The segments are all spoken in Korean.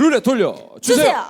룰렛 돌려 주세요. 주세요.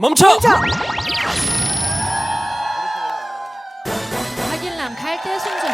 멈춰. 박일남 갈대 순정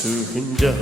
순정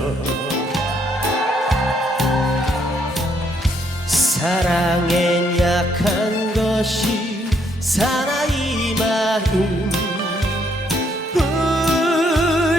사랑엔 약한 것이 사나이 마음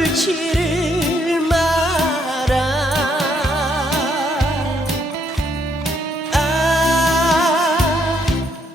울지를 마라 아,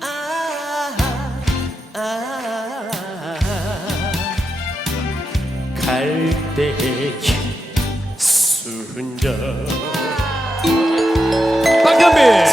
아, 아, 갈대의 순정 박현빈.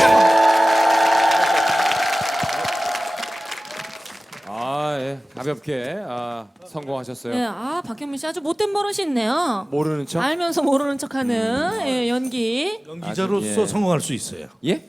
아, 예. 가볍게 아, 성공하셨어요. 예, 아 박현민 씨 아주 못된 버릇이 있네요 모르는 척? 알면서 모르는 척하는 예, 연기 연기자로서 아주, 예. 성공할 수 있어요. 예?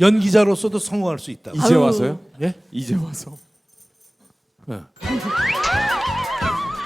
연기자로서도 성공할 수 있다. 이제 아유. 와서요? 예? 이제 와서. 네.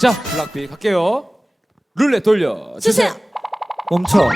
자, 블락비 갈게요. 룰렛 돌려 주세요. 멈춰.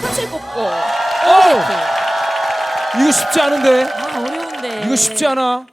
큰칠 꼽고 어! 이거 쉽지 않은데. 아 어려운데 이거 쉽지 않아.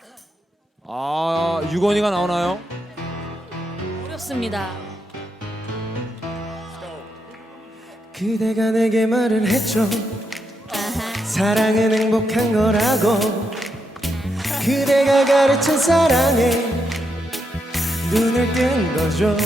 아, 유건이가 나오나요? 어렵습니다 그대가 내게 말을 했죠 아하. 사랑은 행복한 거라고 그대가 가르친 사랑에 눈을 뜬 거죠.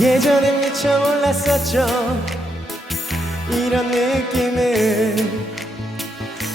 예전엔 미처 몰랐었죠. 이런 느낌을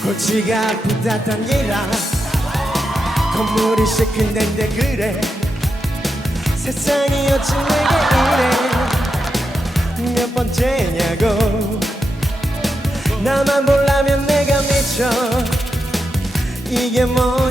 골치가 아프다던 얘라. 건물이 시큰데인데 그래. 세상이 어찌 내게 이래. 몇 번째냐고. 나만 보려면 내가 미쳐. 이게 뭐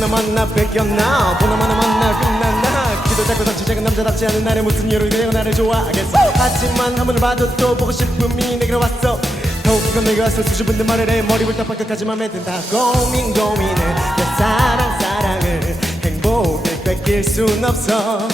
보나마나 만나 뺏겼나? 보나마나 만나 끝났나? 기도 잡고 던지 작은 남자답지 않은 나를 무슨 이유로 그냥 나를 좋아하겠어? 하지만 한 번을 봐도 또 보고 싶음이 내게로 왔어. 더욱 이건 내가 왔어. 수줍은데 말을 해. 머리부터 발끝까지 맘에 든다. 고민 고민을 내 사랑 사랑을 행복을 뺏길 순 없어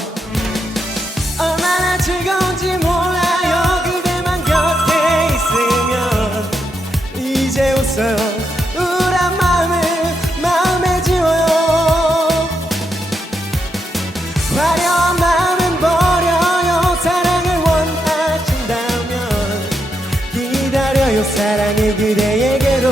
기다려요 사랑을 그대에게로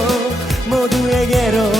모두에게로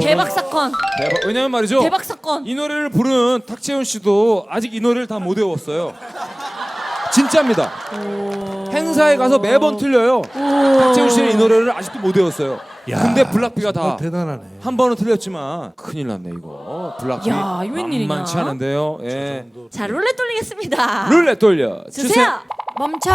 대박 사건 대박. 왜냐면 말이죠. 대박 사건 이 노래를 부른 탁재훈 씨도 아직 이 노래를 다 못 외웠어요. 진짜입니다. 행사에 가서 매번 틀려요. 탁재훈 씨는 이 노래를 아직도 못 외웠어요. 야, 근데 블락비가 다 어, 대단하네. 한 번은 틀렸지만 큰일 났네 이거. 블락비 야, 이거 웬일이냐? 만만치 않은데요. 예. 자 룰렛 돌리겠습니다 룰렛 돌려 주세요 멈춰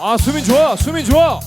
아 수민 좋아 수민 좋아.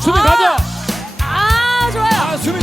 수민 아! 가자. 아 좋아요. 아 수민